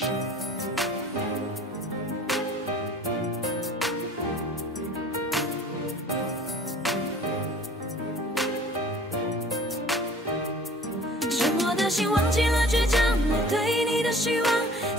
沉默的心忘记了倔强，我对你的希望，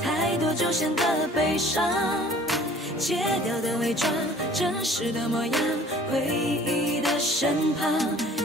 太多就显得悲伤。戒掉的伪装，真实的模样，回忆的身旁。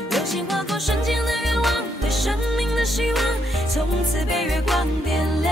流星划过瞬间的愿望，对生命的希望，从此被月光点亮。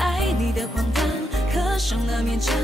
爱你的荒唐，刻上了勉强，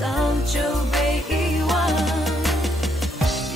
早就被遗忘。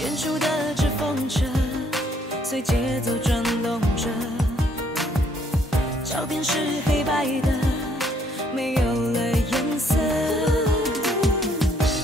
远处的纸风车，随节奏转动着。照片是黑白的，没有了颜色。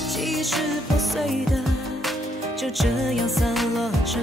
记忆是破碎的，就这样散落着。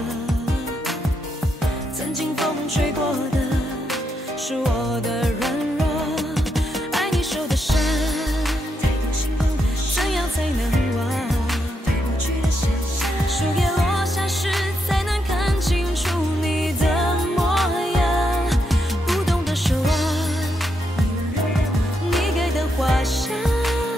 曾经风吹过的，是我的